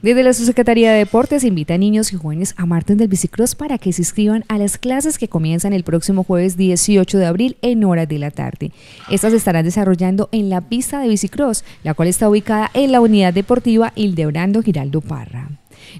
Desde la Subsecretaría de Deportes invita a niños y jóvenes a Martes del Bicicross para que se inscriban a las clases que comienzan el próximo jueves 18 de abril en horas de la tarde. Estas estarán desarrollando en la pista de Bicicross, la cual está ubicada en la unidad deportiva Hildebrando Giraldo Parra.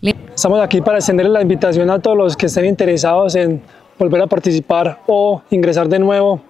Estamos aquí para extender la invitación a todos los que estén interesados en volver a participar o ingresar de nuevo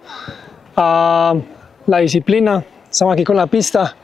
a la disciplina. Estamos aquí con la pista.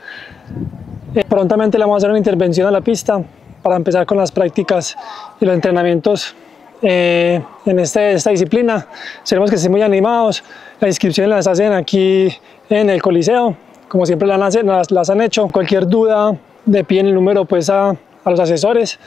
Eh, prontamente le vamos a hacer una intervención a la pista para empezar con las prácticas y los entrenamientos eh, en este, esta disciplina. Esperemos que estén muy animados. Las inscripciones las hacen aquí en el Coliseo, como siempre las, las, las han hecho. Cualquier duda de pie en el número pues a, a los asesores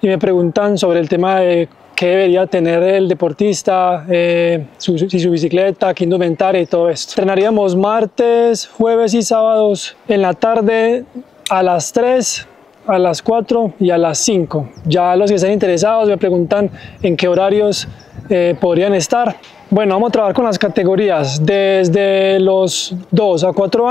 y me preguntan sobre el tema de qué debería tener el deportista, eh, su, si su bicicleta, qué indumentaria y todo esto. Entrenaríamos martes, jueves y sábados en la tarde a las 3, a las 4 y a las 5. Ya los que estén interesados me preguntan en qué horarios eh, podrían estar. Bueno, vamos a trabajar con las categorías desde los 2 a 4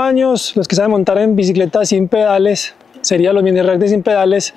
años, los que saben montar en bicicleta sin pedales, serían los mini de sin pedales,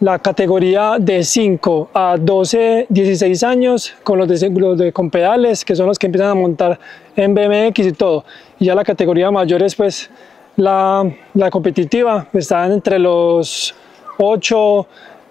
la categoría de 5 a 12, 16 años con los de, de, con pedales, que son los que empiezan a montar en BMX y todo. Y ya la categoría mayores, pues la, competitiva está entre los 8,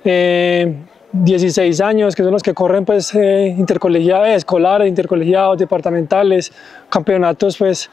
eh, 16 años, que son los que corren pues eh, intercolegiados, escolares, intercolegiados, departamentales, campeonatos pues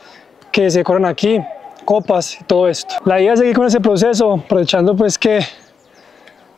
que se corren aquí, copas y todo esto. La idea es seguir con ese proceso, aprovechando pues que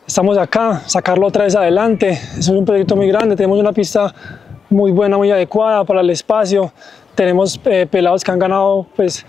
estamos acá, sacarlo otra vez adelante. Es un proyecto muy grande, tenemos una pista muy buena, muy adecuada para el espacio. Tenemos eh, pelados que han ganado pues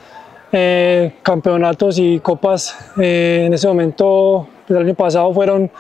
eh, campeonatos y copas eh, en ese momento, pues, el año pasado fueron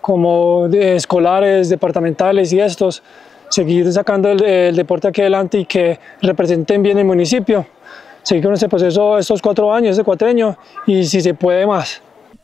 como de escolares, departamentales y estos, seguir sacando el, el, deporte aquí adelante y que representen bien el municipio, seguir con este proceso estos cuatro años, este cuatreño y si se puede más.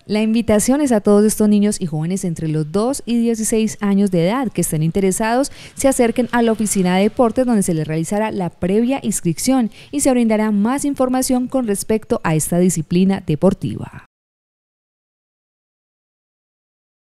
La invitación es a todos estos niños y jóvenes entre los 2 y 16 años de edad que estén interesados, se acerquen a la oficina de deportes donde se les realizará la previa inscripción y se brindará más información con respecto a esta disciplina deportiva.